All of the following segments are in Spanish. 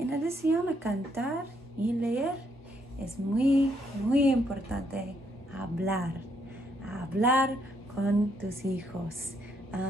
En adición a cantar y leer, es muy, muy importante hablar, hablar con tus hijos.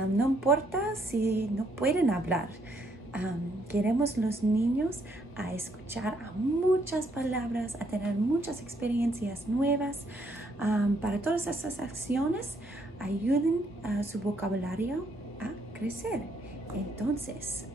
no importa si no pueden hablar. queremos los niños a escuchar a muchas palabras, a tener muchas experiencias nuevas. para todas esas acciones, ayuden a su vocabulario a crecer. Entonces,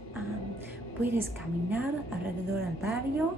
puedes caminar alrededor del barrio,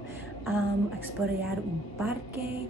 explorar un parque,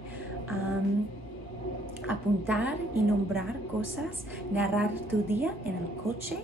apuntar y nombrar cosas, narrar tu día en el coche,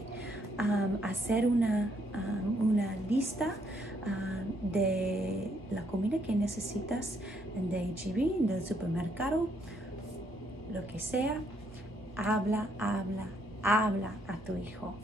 hacer una, una lista de la comida que necesitas de HEB, del supermercado, lo que sea. Habla, habla, habla a tu hijo.